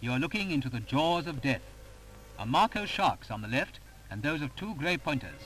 you are looking into the jaws of death. A mako sharks on the left and those of two grey pointers.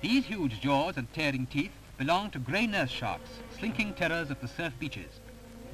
These huge jaws and tearing teeth belong to grey nurse sharks, slinking terrors of the surf beaches.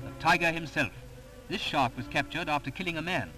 The tiger himself. This shark was captured after killing a man.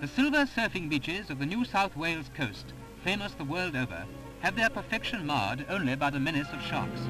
The silver surfing beaches of the New South Wales coast, famous the world over, have their perfection marred only by the menace of sharks.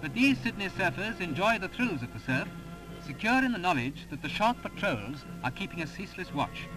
But these Sydney surfers enjoy the thrills of the surf, secure in the knowledge that the shark patrols are keeping a ceaseless watch.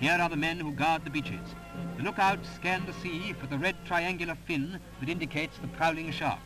Here are the men who guard the beaches. The lookouts scan the sea for the red triangular fin that indicates the prowling shark.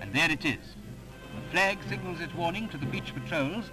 And there it is. The flag signals its warning to the beach patrols,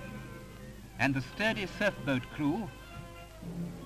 and the sturdy surfboat crew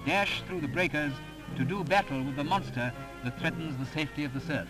dash through the breakers to do battle with the monster that threatens the safety of the surf.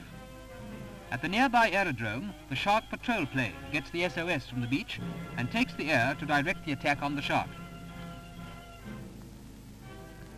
At the nearby aerodrome, the shark patrol plane gets the SOS from the beach and takes the air to direct the attack on the shark.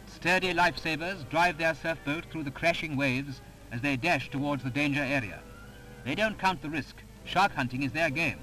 Sturdy lifesavers drive their surfboat through the crashing waves as they dash towards the danger area. They don't count the risk. Shark hunting is their game.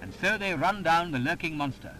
And so they run down the lurking monster.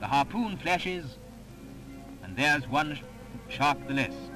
The harpoon flashes, and there's one shark the less.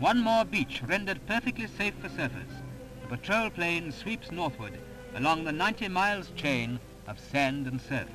One more beach rendered perfectly safe for surfers. The patrol plane sweeps northward along the 90 miles chain of sand and surf.